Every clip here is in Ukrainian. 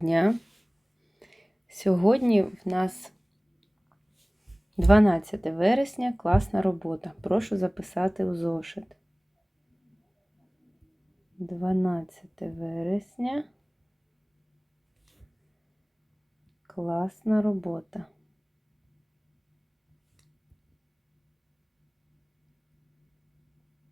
дня. Сьогодні в нас 12 вересня, класна робота. Прошу записати у зошит. 12 вересня. Класна робота.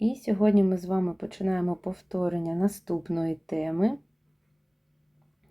І сьогодні ми з вами починаємо повторення наступної теми,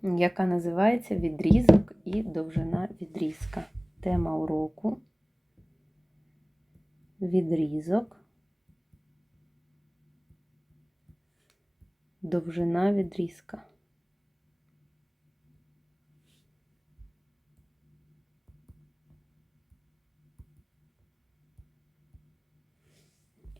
яка називається відрізок і довжина відрізка. Тема уроку. Відрізок. Довжина відрізка.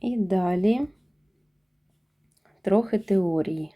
І далі трохи теорії.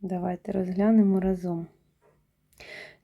Давайте розглянемо разом.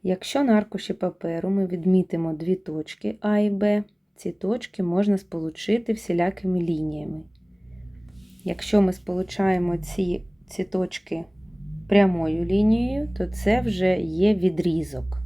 Якщо на аркуші паперу ми відмітимо дві точки А і Б, ці точки можна сполучити всілякими лініями. Якщо ми сполучаємо ці, ці точки прямою лінією, то це вже є відрізок.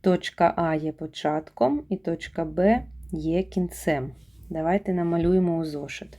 Точка А є початком і точка Б є кінцем. Давайте намалюємо у зошит.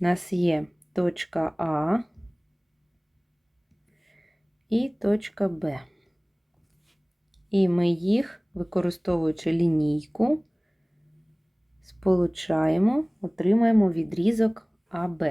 У нас є точка А і точка Б. І ми їх, використовуючи лінійку, сполучаємо, отримаємо відрізок АБ.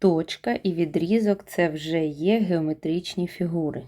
Точка і відрізок це вже є геометричні фігури.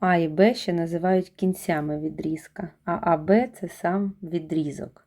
А і Б ще називають кінцями відрізка, а АБ це сам відрізок.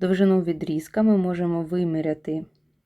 Довжину відрізка ми можемо виміряти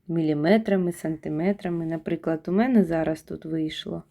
міліметрами, сантиметрами. Наприклад, у мене зараз тут вийшло,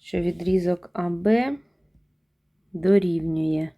що відрізок АБ дорівнює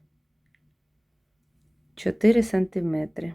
4 сантиметри.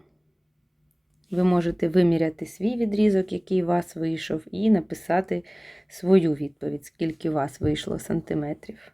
Ви можете виміряти свій відрізок, який у вас вийшов, і написати свою відповідь, скільки у вас вийшло сантиметрів.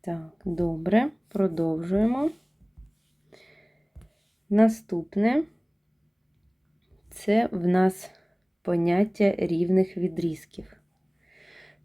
Так, добре, продовжуємо. Наступне це в нас поняття рівних відрізків.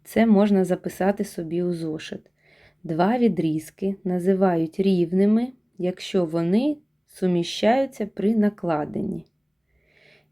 Це можна записати собі у зошит. Два відрізки називають рівними, якщо вони суміщаються при накладенні.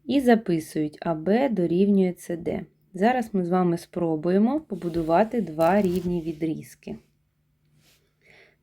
І записують АБ дорівнює СД. Зараз ми з вами спробуємо побудувати два рівні відрізки.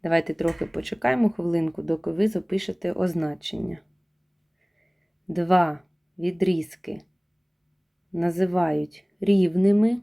Давайте трохи почекаємо хвилинку, доки ви запишете означення. Два відрізки називають рівними.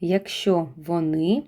Якщо вони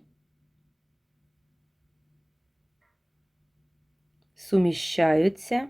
суміщаються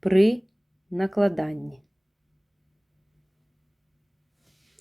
при накладанні.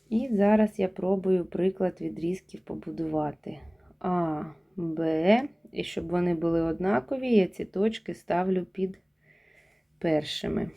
І зараз я пробую приклад відрізків побудувати А, Б, і щоб вони були однакові, я ці точки ставлю під першими.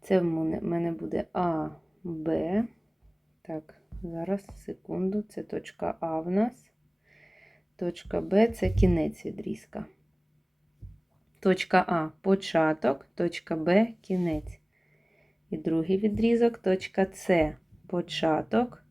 Це в мене буде А, Б. Так, зараз, секунду, це точка А в нас. Точка Б це кінець відрізка. Точка А початок, точка Б кінець. І другий відрізок, точка С початок,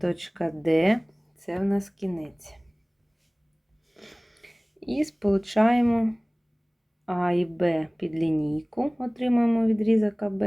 точка Д це в нас кінець. І сполучаємо А і Б під лінійку, отримаємо відрізок АБ.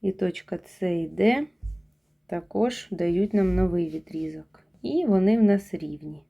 І точка С і Д також дають нам новий відрізок. І вони в нас рівні.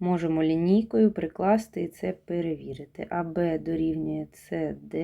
Можемо лінійкою прикласти і це перевірити. АБ дорівнює СД.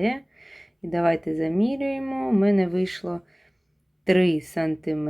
І давайте замірюємо. У мене вийшло 3 см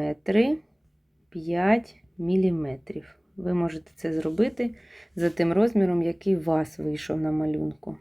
5 мм. Ви можете це зробити за тим розміром, який у вас вийшов на малюнку.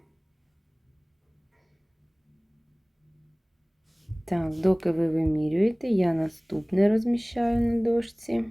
Так, доки ви вимірюєте, я наступне розміщаю на дошці.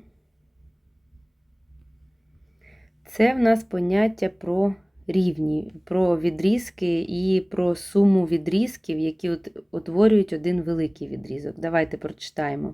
Це в нас поняття про рівні, про відрізки і про суму відрізків, які утворюють один великий відрізок. Давайте прочитаємо.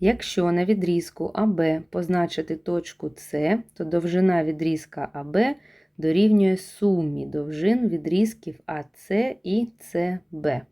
Якщо на відрізку АБ позначити точку С, то довжина відрізка АБ дорівнює сумі довжин відрізків АС і СБ.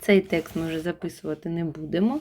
Цей текст ми вже записувати не будемо,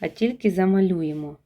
а тільки замалюємо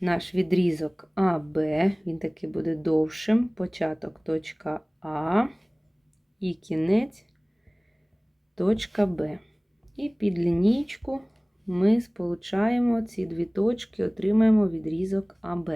наш відрізок АБ, він таки буде довшим, початок точка А і кінець точка Б. І під лінійку ми сполучаємо ці дві точки, отримаємо відрізок АБ.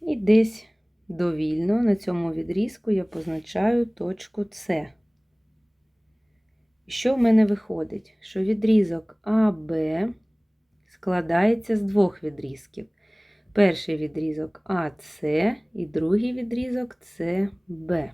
І десь довільно на цьому відрізку я позначаю точку С. Що в мене виходить? Що відрізок АБ складається з двох відрізків. Перший відрізок АС і другий відрізок СБ.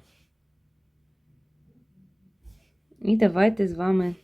І давайте з вами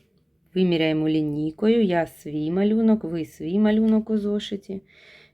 виміряємо лінійкою. Я свій малюнок, ви свій малюнок у зошиті.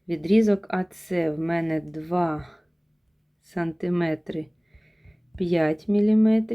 Відрізок АС в мене 2 см 5 мм,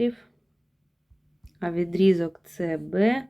а відрізок СБ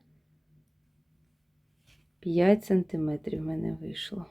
5 см в мене вийшло.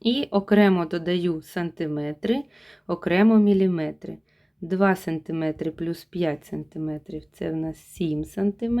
І окремо додаю сантиметри, окремо міліметри. 2 см плюс 5 см це в нас 7 см.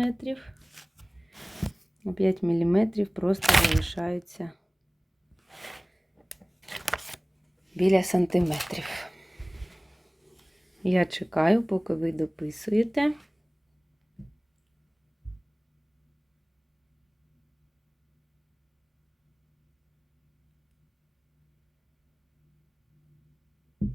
А 5 мм просто залишаються біля сантиметрів. Я чекаю, поки ви дописуєте.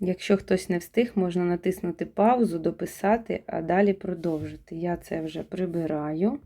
Якщо хтось не встиг, можна натиснути паузу, дописати, а далі продовжити. Я це вже прибираю.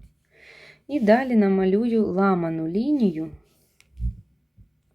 І далі намалюю ламану лінію.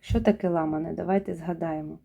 Що таке ламане? Давайте згадаємо.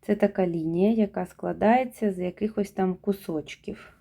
Це така лінія, яка складається з якихось там кусочків.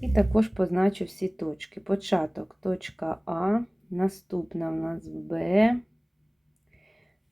І також позначу всі точки. Початок точка А, наступна в нас Б,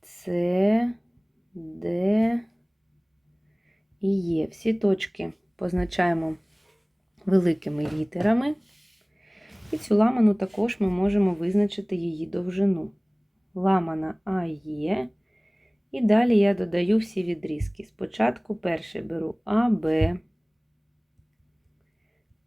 С, Д і Є. Всі точки позначаємо великими літерами. І цю ламану також ми можемо визначити її довжину. Ламана АЄ. І далі я додаю всі відрізки. Спочатку перший беру АБ,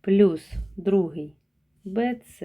плюс другий БЦ,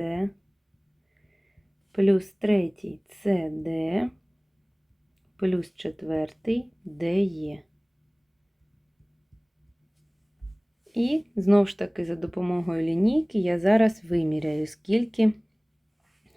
плюс третій СД, плюс четвертий ДЕ. І знову ж таки, за допомогою лінійки я зараз виміряю, скільки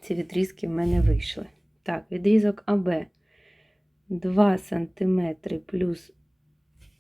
ці відрізки в мене вийшли. Так, відрізок АБ 2 см плюс,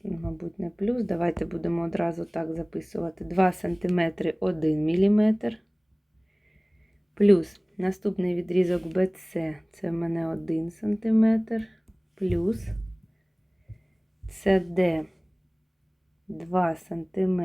мабуть, не плюс, давайте будемо одразу так записувати: 2 см 1 мм. Плюс наступний відрізок BC це в мене 1 см, плюс CD 2 см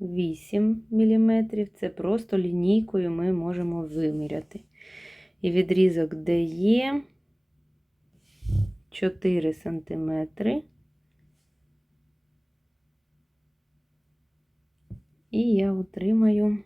8 мм. Це просто лінійкою ми можемо виміряти. І відрізок DE 4 см. І я отримаю.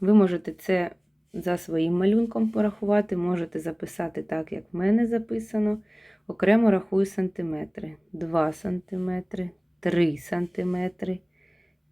Ви можете це за своїм малюнком порахувати, можете записати так, як в мене записано. Окремо рахую сантиметри. 2 сантиметри, 3 сантиметри,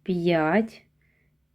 5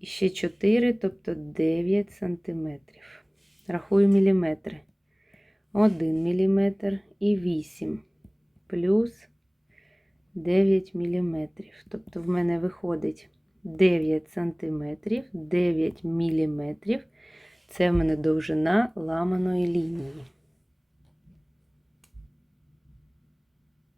і ще 4, тобто 9 сантиметрів. Рахую міліметри. 1 міліметр і 8 плюс 9 міліметрів. Тобто в мене виходить 9 сантиметрів, 9 міліметрів. Це в мене довжина ламаної лінії.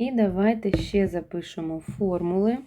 І давайте ще запишемо формули.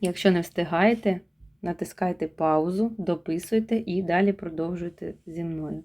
Якщо не встигаєте, натискайте паузу, дописуйте і далі продовжуйте зі мною.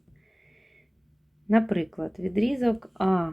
Наприклад, відрізок А,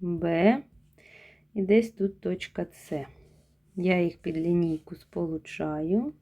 Б і десь тут точка С. Я їх під лінійку сполучаю.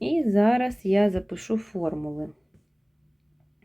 І зараз я запишу формули.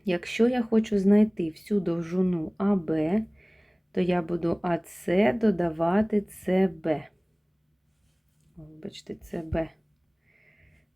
Якщо я хочу знайти всю довжину АБ, то я буду АС додавати СБ. Бачите, СБ.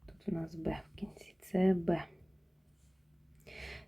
Тут у нас Б в кінці. СБ.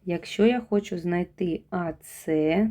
Якщо я хочу знайти АС,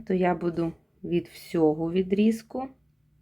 то я буду від всього відрізку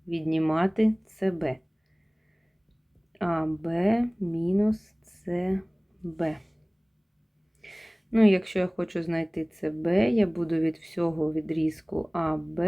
віднімати СБ. АБ мінус СБ. Ну, і якщо я хочу знайти СБ, я буду від всього відрізку АБ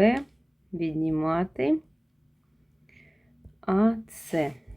віднімати АС.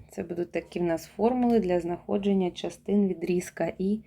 Це будуть такі в нас формули для знаходження частин відрізка і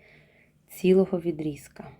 цілого відрізка.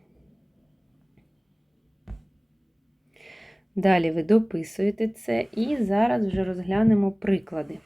Далі ви дописуєте це і зараз вже розглянемо приклади.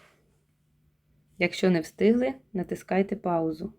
Якщо не встигли, натискайте паузу.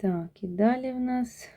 Так, і далі в нас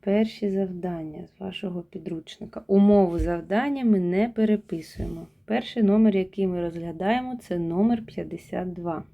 перші завдання з вашого підручника. Умову завдання ми не переписуємо. Перший номер, який ми розглядаємо, це номер 52.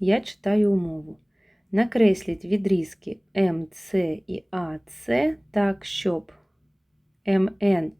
Я читаю умову. Накресліть відрізки МС і АС так, щоб МН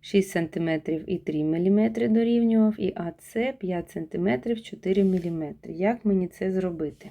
6 см і 3 мм дорівнював, і АС 5 см 4 мм. Як мені це зробити?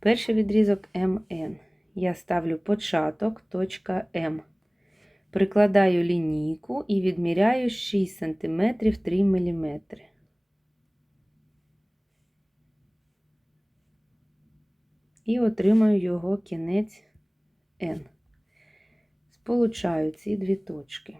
Перший відрізок МН. Я ставлю початок, точка М. Прикладаю лінійку і відміряю 6 см 3 мм. І отримаю його кінець N. Сполучаю ці дві точки.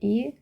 І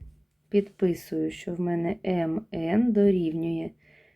підписую, що в мене МН дорівнює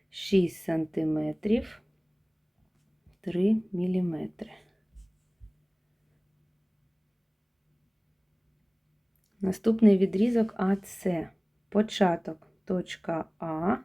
6 см 3 мм. Наступний відрізок АС. Початок точка А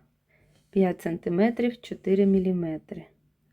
5 см 4 мм.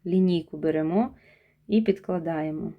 Лінійку беремо і підкладаємо.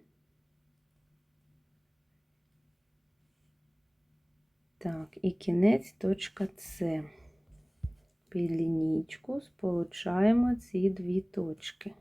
Так, і кінець точка С. Під лінійку сполучаємо ці дві точки.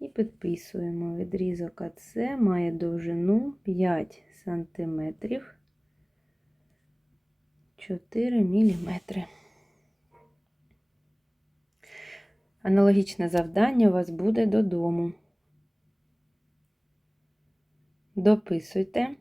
І підписуємо відрізок АС має довжину 5 см 4 мм. Аналогічне завдання у вас буде додому. Дописуйте.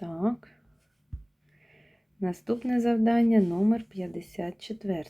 Так. Наступне завдання номер 54.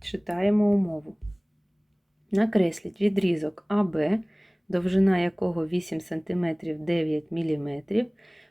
Читаємо умову. Накресліть відрізок АБ, довжина якого 8 см 9 мм.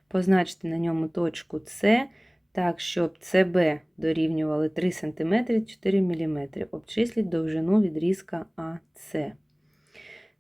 Позначте на ньому точку С, так, щоб СБ дорівнювали 3 см 4 мм. Обчисліть довжину відрізка АС.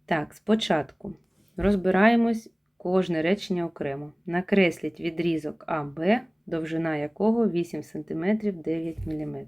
Так, спочатку розбираємось кожне речення окремо. Накресліть відрізок АБ, довжина якого 8 см 9 мм.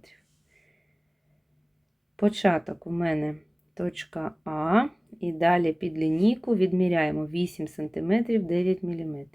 Початок у мене точка А, і далі під лінійку відміряємо 8 см 9 мм.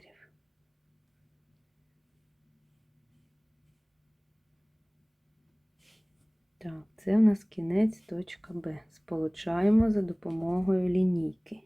Так, це в нас кінець точка Б. Сполучаємо за допомогою лінійки.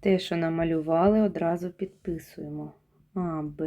Те, що намалювали, одразу підписуємо. АБ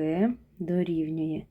дорівнює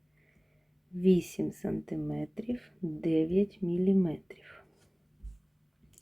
8 см 9 мм.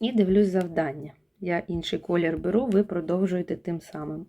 І дивлюсь завдання. Я інший колір беру, ви продовжуєте тим самим.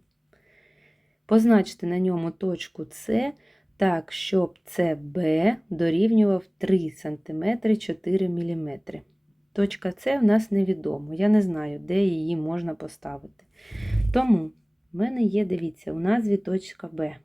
Позначте на ньому точку С так, щоб СБ дорівнював 3 см 4 мм. Точка С в нас невідомо. Я не знаю, де її можна поставити. Тому В мене є, дивіться, у назві точка Б.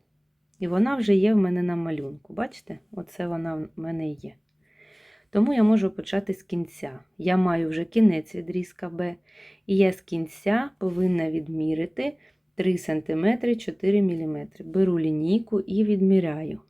І вона вже є в мене на малюнку. Бачите? Оце вона в мене є. Тому я можу почати з кінця. Я маю вже кінець відрізка Б, і я з кінця повинна відмірити 3 см 4 мм. Беру лінійку і відміряю.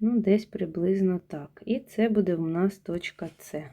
Ну, десь приблизно так. І це буде в нас точка С.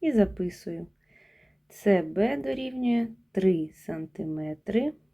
І записую. СБ дорівнює 3 см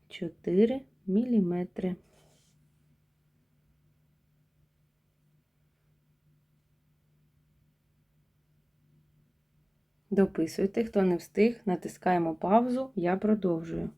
4 мм. Дописуйте, хто не встиг, натискаємо паузу, я продовжую.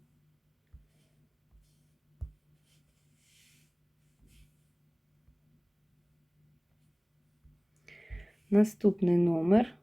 Наступний номер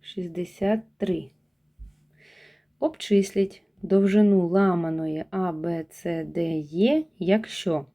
63. Обчисліть довжину ламаної А, якщо.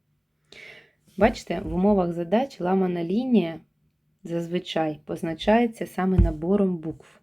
Бачите, в умовах задач ламана лінія зазвичай позначається саме набором букв.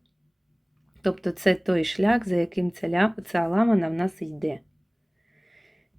Тобто це той шлях, за яким ця, ламана в нас йде.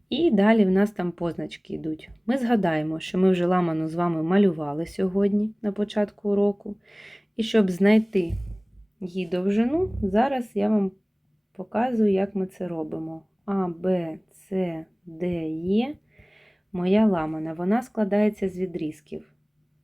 І далі в нас там позначки йдуть. Ми згадаємо, що ми вже ламану з вами малювали сьогодні на початку уроку. І щоб знайти її довжину, зараз я вам показую, як ми це робимо. А, Б, С, Д, Е. Моя ламана. Вона складається з відрізків.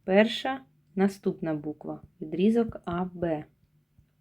Перша наступна буква відрізок А, Б.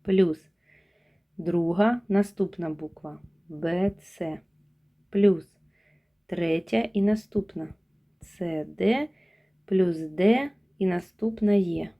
Плюс друга наступна буква Б, С. Плюс третя і наступна С, Д, плюс Д і наступна Є.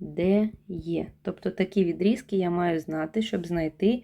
Д, Є. Тобто такі відрізки я маю знати, щоб знайти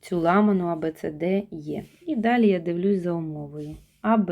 цю ламану АБЦД Є. І далі я дивлюсь за умовою. АБ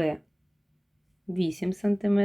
8 см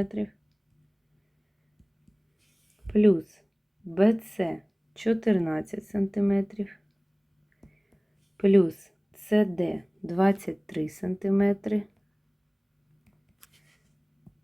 плюс БЦ 14 см плюс СД 23 см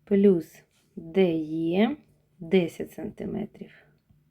плюс ДЕ 10 см.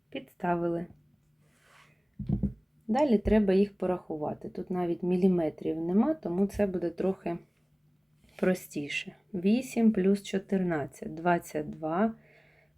Підставили. Далі треба їх порахувати. Тут навіть міліметрів нема, тому це буде трохи простіше. 8 плюс 14, 22,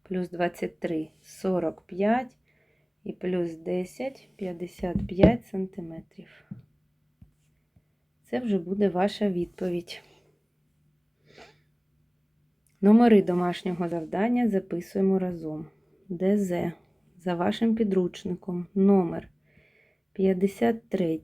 плюс 23, 45 і плюс 10, 55 сантиметрів. Це вже буде ваша відповідь. Номери домашнього завдання записуємо разом. ДЗ за вашим підручником номер 53,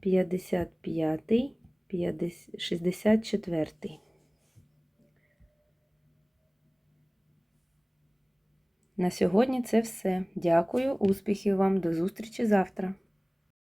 55, 64. На сьогодні це все. Дякую, успіхів вам, до зустрічі завтра!